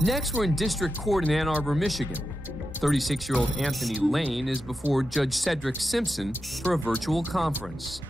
Next, we're in district court in Ann Arbor, Michigan. 36 year old Anthony Lane is before Judge Cedric Simpson for a virtual conference.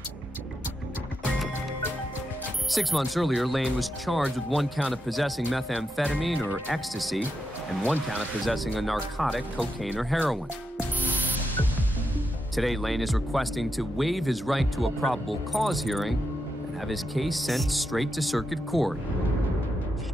Six months earlier, Lane was charged with one count of possessing methamphetamine or ecstasy and one count of possessing a narcotic, cocaine, or heroin. Today, Lane is requesting to waive his right to a probable cause hearing and have his case sent straight to circuit court.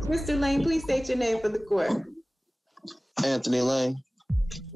Mr. Lane, please state your name for the court. Anthony Lane.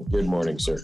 Good morning, sir.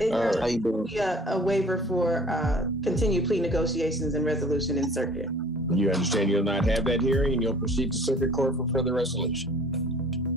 Is All there right. How you doing? be a, a waiver for uh, continued plea negotiations and resolution in circuit? You understand you'll not have that hearing and you'll proceed to circuit court for further resolution.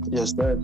Yes, sir.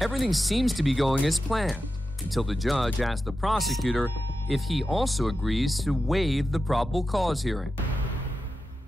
Everything seems to be going as planned until the judge asked the prosecutor if he also agrees to waive the probable cause hearing.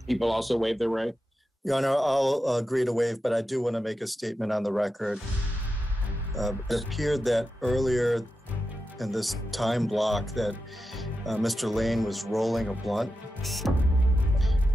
People also waive their right. Your Honor, I'll agree to waive, but I do want to make a statement on the record. Uh, It appeared that earlier in this time block that uh, Mr. Lane was rolling a blunt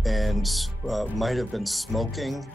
and uh, might have been smoking.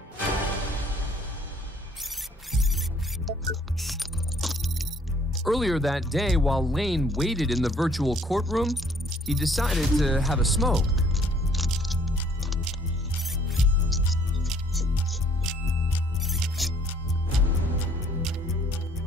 Earlier that day, while Lane waited in the virtual courtroom, he decided to have a smoke.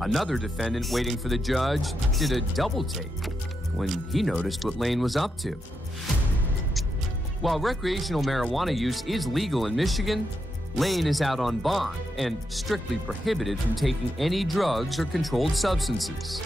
Another defendant waiting for the judge did a double take when he noticed what Lane was up to. While recreational marijuana use is legal in Michigan, Lane is out on bond and strictly prohibited from taking any drugs or controlled substances.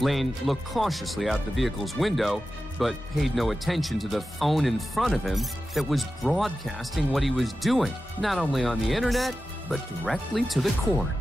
Lane looked cautiously out the vehicle's window, but paid no attention to the phone in front of him that was broadcasting what he was doing, not only on the internet, but directly to the court.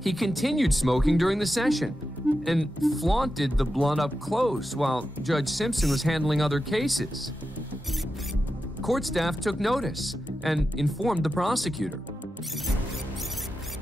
He continued smoking during the session and flaunted the blunt up close while Judge Simpson was handling other cases. Court staff took notice and informed the prosecutor.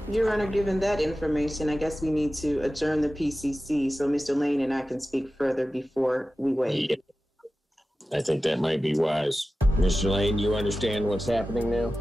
Your Honor, given that information, I guess we need to adjourn the PCC so Mr. Lane and I can speak further before we wait. Yeah. I think that might be wise. Mr. Lane, you understand what's happening now?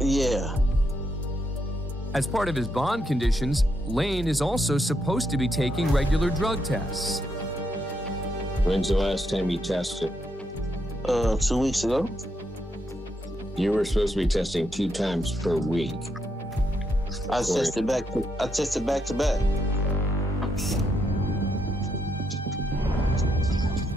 Yeah. As part of his bond conditions, Lane is also supposed to be taking regular drug tests. When's the last time you tested? Uh, two weeks ago. You were supposed to be testing two times per week. I Correct. tested back. I tested back to back.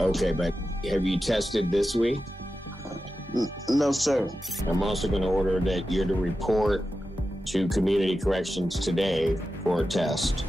Okay, but have you tested this week? No, sir. I'm also going to order that you're to report to community corrections today for a test.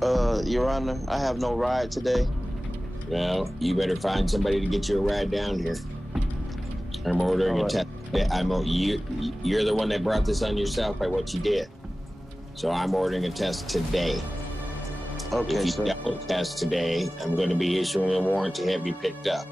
Uh, Your Honor, I have no ride today. Well, you better find somebody to get you a ride down here. I'm ordering All a test. I'm you. You're the one that brought this on yourself by what you did. So I'm ordering a test today. Okay, if you sir. don't test today, I'm going to be issuing a warrant to have you picked up.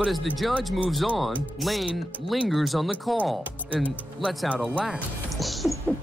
But as the judge moves on, Lane lingers on the call and lets out a laugh.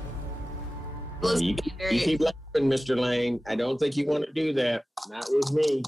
No, you, you keep laughing, Mr. Lane. I don't think you want to do that. Not with me.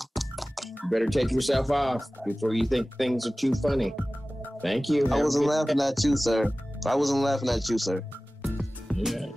You better take yourself off before you think things are too funny. Thank you. I Have wasn't good laughing at you, sir. I wasn't laughing at you, sir. Yeah.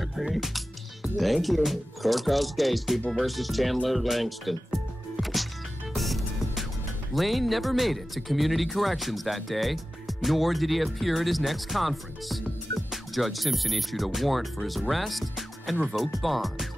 Okay. Thank you. Court calls case, People versus Chandler Langston. Lane never made it to community corrections that day, nor did he appear at his next conference. Judge Simpson issued a warrant for his arrest and revoked bond.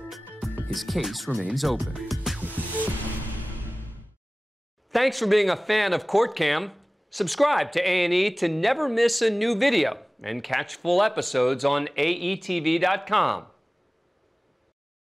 His case remains open. Thanks for being a fan of CourtCam. Subscribe to A&E to never miss a new video and catch full episodes on aetv.com.